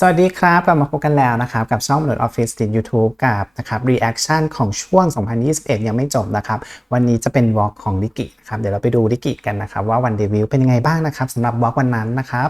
สวัสดีครับกลับมาพบกันแล้วนะครับ กับช่องหน่วยออฟฟิศติดยูทูบกับนะครับรีแอคชั่นของช่วง 2021 ยังไม่จบนะครับ วันนี้จะเป็นวอล์กของลิกิครับเดี๋ยวเราไปดูลิกิกันนะครับ ว่าวันเดบิวต์เป็นยังไงบ้างนะครับสำหรับวอล์กวันนั้นนะครับ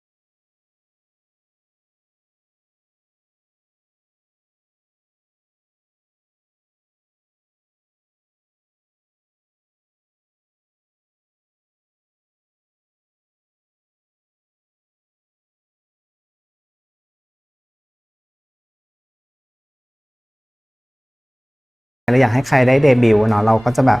เราอยากให้ใครได้เดบิวต์เนาะเราก็จะแบบ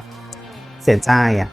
เสียใจอ่ะ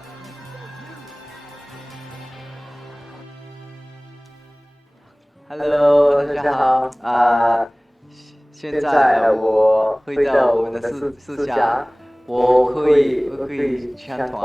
Hello，大家好啊、现现在呃我回到我们的四四家，我可以我可以抢团。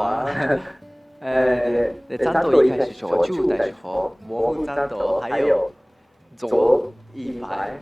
呃，在战斗一开始说就的时候，模糊战斗还有左一排，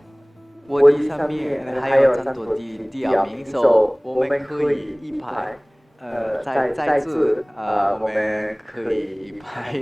我第三名，还有战斗第第二名，so 我们可以一排。呃，再再次呃，我们可以一排，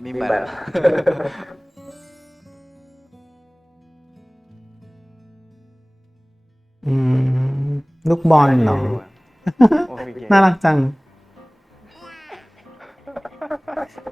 明白了。 อืมลูกบอลเนาะ น่ารักจัง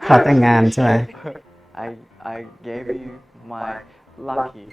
ขอแต่งงานใช่ไหม I I gave you my lucky.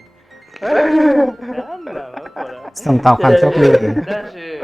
何なの？これ。スタンンン。シ、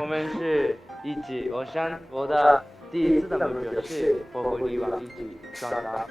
我们是一起，我想我的第一次的目标是和狐狸王一起上岛，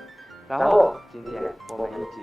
然后今天我们一起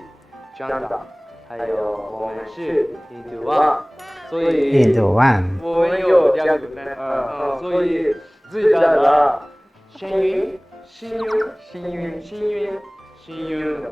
上岛，还有我们是印度湾，所以印度湾，我们有两个人，嗯，所以最大的幸运，幸运，幸运，幸运，幸运，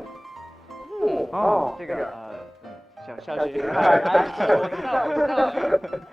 哦，这个。嗯，小小学，我知道，我知道。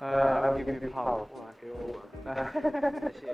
呃，I give you power，哇，给我吧，谢谢。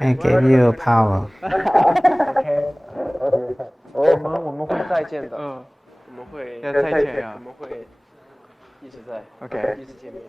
I give you power 我们我们会再见的，嗯我们会要再见呀我们会一直在，OK，一直见面。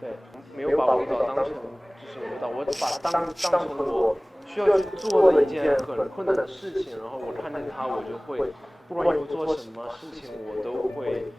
对，没有把舞蹈当成就是舞蹈，我把它当当成我需要去做的一件很困难的事情，然后我看见它，我就会不管以后做什么事情，我都会。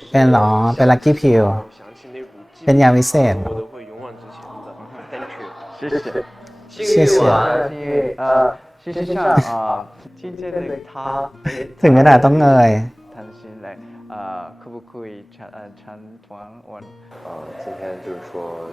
就是 เป็นเหรอ เป็นลัคกี้พิว 想起那股劲 เป็นยาวิเศษ 我都会勇往直前的。Thank you。谢谢。谢谢幸运呃，事实上啊，今天的他 ถึงกระดาษต้องเงย 谈心来呃，可不可以参呃参团我呃，今天就是说，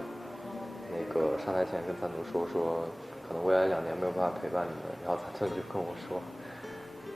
那个上台前跟赞图说说，可能未来两年没有办法陪伴你们，然后赞图就跟我说，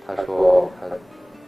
他说他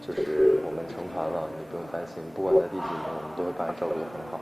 就是我们成团了，你不用担心，不管在第几名，我们都会把你照顾得很好。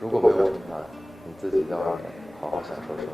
如果没有成团，你自己在外面好好享受生活。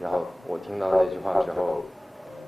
然后我听到那句话之后，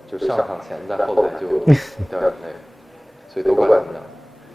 就上场前在后台就掉眼泪，所以都怪他们俩。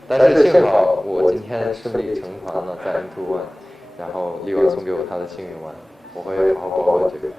但是幸好我今天顺利成团了，在 N Two One，然后力王送给我他的幸运丸，我会好好保护这个。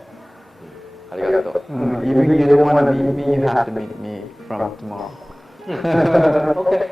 嗯，ありがとう。 Mm, even you don't want to meet me, you have to meet me from tomorrow. OK。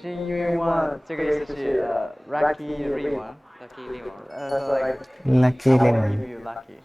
幸运丸这个意思是呃 lucky ring 丸 Lucky 令王。呃 so like lucky I เล wanna ย give you lucky.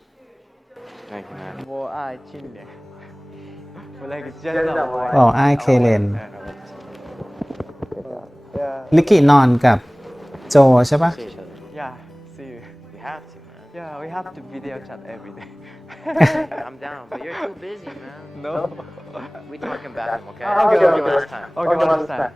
我爱青年。我那个真的我 บอกไอ้ายเคเลน Yeah, ลิกินอนกับโจใช่ปะ yeah, see you. We have to, man. Yeah, we have to video chat every day. I'm down, but you're too busy, man. No. We talk in bathroom, okay? Okay, Give okay. us time. Okay, one last time.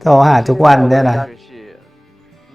โทรหาทุกวันด้วยนะ 是嗯，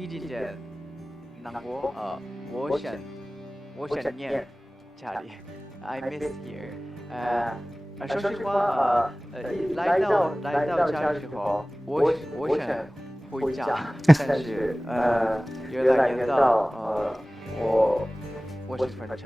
一直点难过呃，我想我想念家里，I miss here。呃，呃说实话呃呃，一来到来到家的时候，我我想 回家，但是呃，越来越到呃，我我是分叉。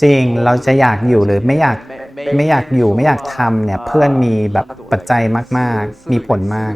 จริงเราจะอยากอยู่หรือไม่อยาก 没 ไม่อยากอยู่ไม่อยากทำเนี่ย เพื่อนมีแบบปัจจัยมาก ๆ มีผลมาก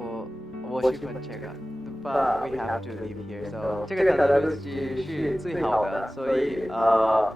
我我喜欢这个，but we have to live here, so 这个打的东西是最好的，所以呃，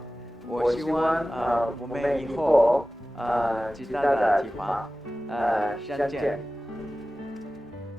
我希望呃我们以后呃其他的地方呃相见，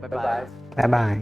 拜拜，拜拜。拜拜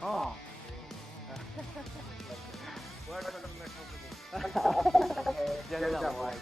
哦，哈哈哈哈哈！我也是这么来称呼的，哈哈哈哈哈！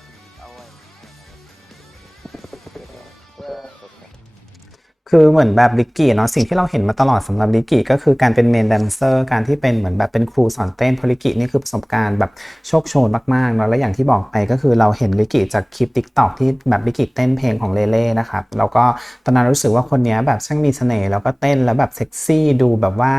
คือเหมือนแบบลิกกี้เนาะสิ่งที่เราเห็นมาตลอดสำหรับลิกกี้ก็คือการเป็นเมนแดนเซอร์การที่เป็นเหมือนแบบเป็นครูสอนเต้นพอลิกกี้นี่คือประสบการณ์แบบโชคโชนมากๆเนาะและอย่างที่บอกไปก็คือเราเห็นลิกกี้จากคลิปทิกตอกที่แบบลิกกี้เต้นเพลงของเลเล่นะครับแล้วก็ตอนนั้นรู้สึกว่าคนนี้แบบช่างมีเสน่ห์แล้วก็เต้นแล้วแบบเซ็กซี่ดูแบบว่า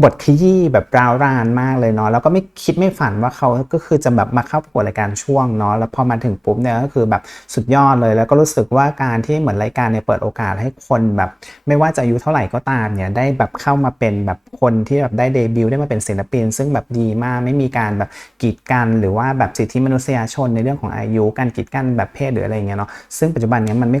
บทขยี้แบบร้าวรานมากเลยเนาะแล้วก็ไม่คิดไม่ฝันว่าเขาก็คือจะแบบมาเข้าประกวดรายการช่วงเนาะแล้วพอมาถึงปุ๊บเนี่ยก็คือแบบสุดยอดเลย แล้วก็รู้สึกว่าการที่เหมือนรายการเนี่ยเปิดโอกาสให้คนแบบ ไม่ว่าจะอายุเท่าไหร่ก็ตามเนี่ยได้แบบเข้ามาเป็นแบบคนที่แบบได้เดบิวต์ได้มาเป็นศิลปิน ซึ่งแบบดีมากไม่มีการแบบกีดกันหรือว่าแบบสิทธิมนุษยชนในเรื่องของอายุการกีดกันแบบเพศหรืออะไรเงี้ยเนาะซึ่งปัจจุบันเนี้ยมันไม่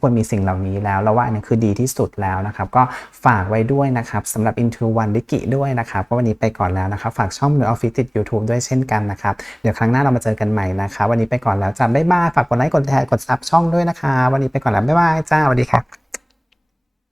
ควรมีสิ่งเหล่านี้แล้ว แล้วว่าอันนี้คือดีที่สุดแล้วนะครับก็ฝากไว้ด้วยนะครับสำหรับ Into One ลิกิด้วยนะครับก็วันนี้ไปก่อนแล้วนะครับ ฝากช่องหนื้อออฟฟิศติด YouTube ด้วยเช่นกันนะครับ เดี๋ยวครั้งหน้าเรามาเจอกันใหม่นะครับ วันนี้ไปก่อนแล้วจ้าบ๊ายบาย ฝากกดไลค์ กดแชร์ กดซับช่องด้วยนะคะ วันนี้ไปก่อนแล้ว บ๊ายบาย จ้าสวัสดีครับ